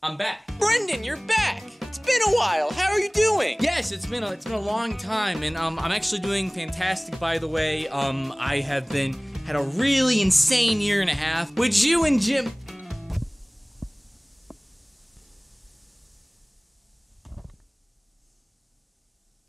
I'm back. Brendan, you're back. It's been a while. How are you doing? Yes, it's been a, it's been a long time, and um, I'm actually doing fantastic. By the way, um, I have been had a really insane year and a half with you and Jim.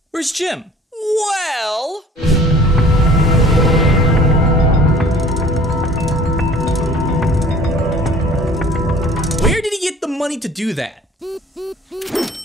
Where's Jim? Well, money to do that?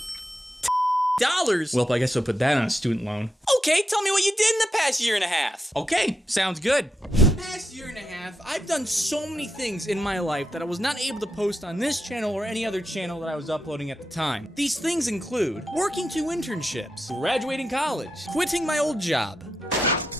Dollars. Well, I guess I'll put that on a student loan. okay, tell me what you did in the past year and a half. Okay, sounds good. Past year and a half, I've done so many things in my life that I was not able to post on this channel or any other channel that I was uploading at the time. These things include working two internships, graduating college, quitting my old job,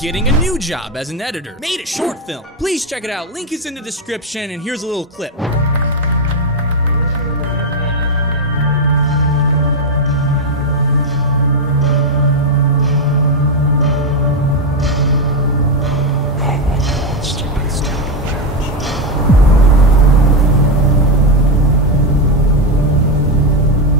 getting a new job as an editor, made a short film. Please check it out. Link is in the description, and here's a little clip.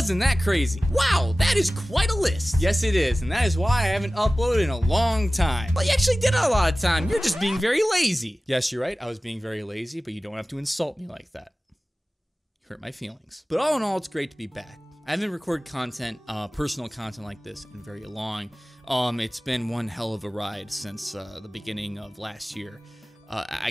Wasn't that crazy? Wow, that is quite a list. Yes, it is, and that is why I haven't uploaded in a long time. Well, you actually did a lot of time. You're just being very lazy. Yes, you're right. I was being very lazy, but you don't have to insult me like that. You hurt my feelings. But all in all, it's great to be back. I haven't recorded content, uh, personal content like this in very long. Um, it's been one hell of a ride since uh, the beginning of last year. Uh, I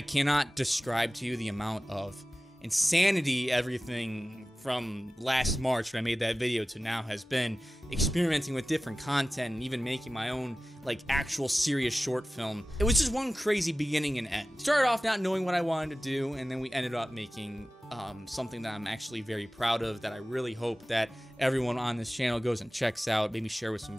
cannot describe to you the amount of insanity everything from last March when I made that video to now has been experimenting with different content and even making my own like actual serious short film. It was just one crazy beginning and end. Started off not knowing what I wanted to do and then we ended up making um, something that I'm actually very proud of that I really hope that everyone on this channel goes and checks out, maybe share with some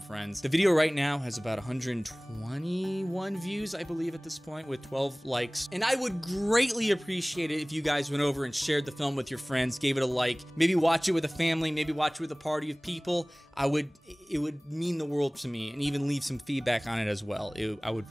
friends. The video right now has about 121 views, I believe, at this point, with 12 likes. And I would greatly appreciate it if you guys went over and shared the film with your friends, gave it a like, maybe watch it with a family, maybe watch it with a party of people. I would, it would mean the world to me, and even leave some feedback on it as well. It, I would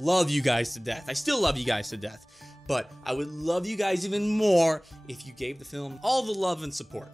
love you guys to death. I still love you guys to death. But I would love you guys even more if you gave the film all the love and support.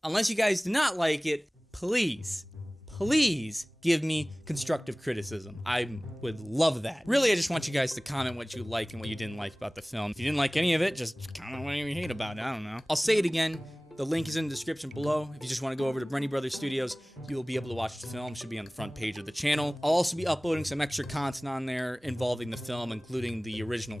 Unless you guys do not like it, please, please give me constructive criticism. I would love that. Really, I just want you guys to comment what you like and what you didn't like about the film. If you didn't like any of it, just comment what you hate about it. I don't know. I'll say it again. The link is in the description below. If you just want to go over to Brendy Brothers Studios, you will be able to watch the film. It should be on the front page of the channel. I'll also be uploading some extra content on there involving the film, including the original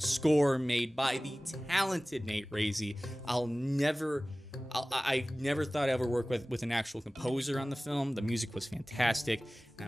score made by the talented Nate Razy. I'll never I I never thought I'd ever work with, with an actual composer on the film. The music was fantastic.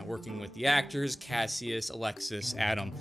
Working with the actors, Cassius, Alexis, Adam,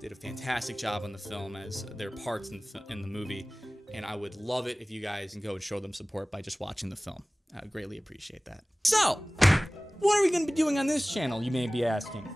did a fantastic job on the film as their parts in the, in the movie. And I would love it if you guys can go and show them support by just watching the film. I would greatly appreciate that. So, what are we going to be doing on this channel, you may be asking?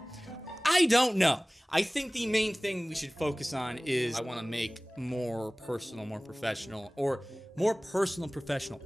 I don't know. I think the main thing we should focus on is I want to make more personal, more professional, or more personal professional.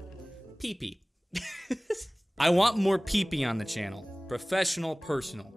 PP. I want more PP on the channel. Professional, personal.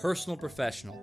Personal, professional.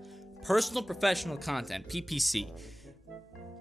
Personal, professional content. PPC.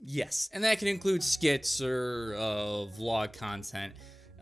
Yes, and that can include skits or uh, vlog content,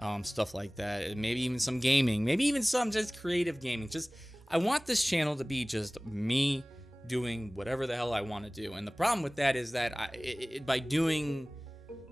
um, stuff like that. Maybe even some gaming. Maybe even some just creative gaming. Just I want this channel to be just me doing whatever the hell I want to do. And the problem with that is that I, it, it- by doing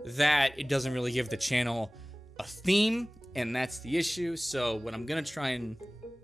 that, it doesn't really give the channel a theme, and that's the issue. So what I'm gonna try and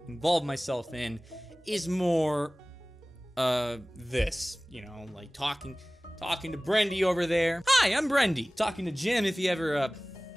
involve myself in is more uh this, you know, like talking talking to Brendy over there. Hi, I'm Brendy. Talking to Jim if he ever uh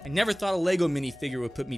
I never thought a Lego minifigure would put me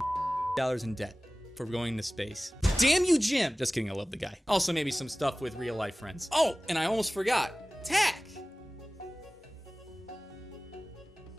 dollars in debt for going to space. Damn you, Jim. Just kidding, I love the guy. Also maybe some stuff with real life friends. Oh, and I almost forgot. Tack.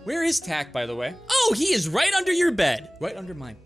Where is Tack, by the way? Oh, he is right under your bed. Right under mine.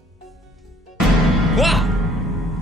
Wow!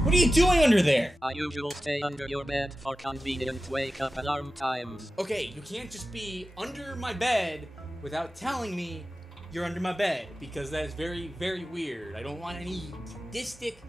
What are you doing under there? I usually stay under your bed for convenient wake up alarm times. Okay, you can't just be under my bed without telling me you're under my bed because that is very, very weird. I don't want any sadistic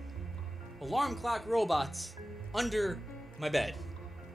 alarm clock robots under my bed.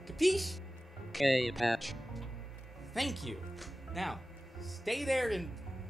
Capiche? Okay, patch. Thank you. Now, stay there and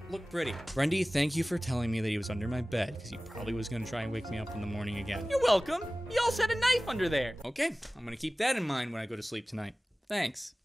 look pretty. Brendy, thank you for telling me that he was under my bed because he probably was going to try and wake me up in the morning again. You're welcome. You also had a knife under there. Okay, I'm going to keep that in mind when I go to sleep tonight. Thanks.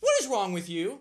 What is wrong with you?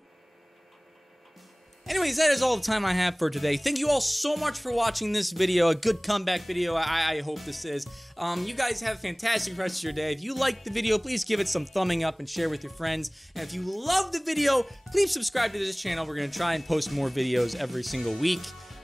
Anyways, that is all the time I have for today. Thank you all so much for watching this video. A good comeback video, I, I hope this is. Um, you guys have a fantastic rest of your day. If you liked the video, please give it some thumbing up and share with your friends. And if you love the video, please subscribe to this channel. We're going to try and post more videos every single week.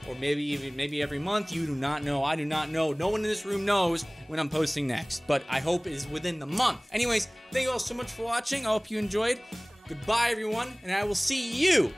Or maybe even maybe every month. You do not know. I do not know. No one in this room knows when I'm posting next. But I hope it is within the month. Anyways, thank you all so much for watching. I hope you enjoyed. Goodbye, everyone. And I will see you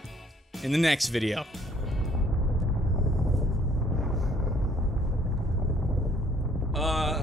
in the next video. Uh,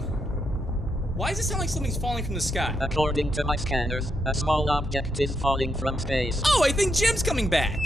why does it sound like something's falling from the sky? According to my scanners, a small object is falling from space. Oh, I think Jim's coming back.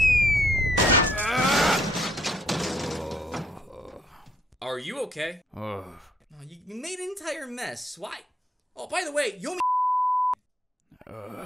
Are you okay? Oh, you you made an entire mess. Why? Oh, by the way, you owe me.